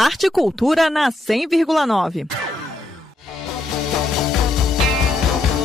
Arte e Cultura na 100,9.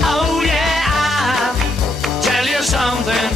Oh yeah, I'll tell you something.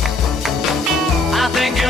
I think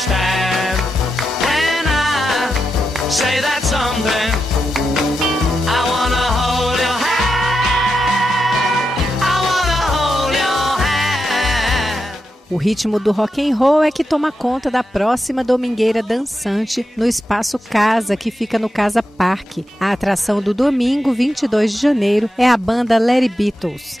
O ritmo do rock and roll é que toma conta da próxima domingueira dançante no Espaço Casa, que fica no Casa Parque. A atração do domingo, 22 de janeiro, é a banda Larry Beatles.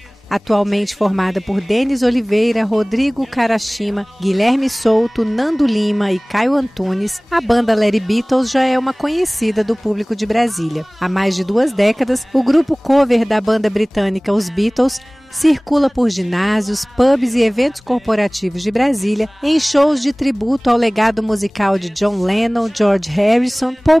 Atualmente formada por Denis Oliveira, Rodrigo Karashima, Guilherme Souto, Nando Lima e Caio Antunes, a banda Larry Beatles já é uma conhecida do público de Brasília. Há mais de duas décadas, o grupo cover da banda britânica Os Beatles circula por ginásios, pubs e eventos corporativos de Brasília em shows de tributo ao legado musical de John Lennon, George Harrison, Paul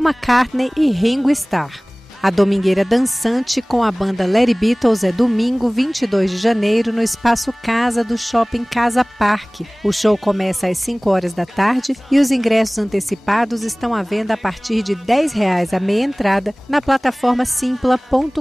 McCartney e Ringo Starr. A Domingueira Dançante com a banda Larry Beatles é domingo, 22 de janeiro, no Espaço Casa do Shopping Casa Parque. O show começa às 5 horas da tarde e os ingressos antecipados estão à venda a partir de 10 reais a meia entrada na plataforma simpla.com.br.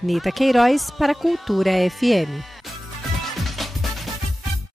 Nita Queiroz para Cultura FM.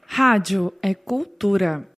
Rádio é cultura.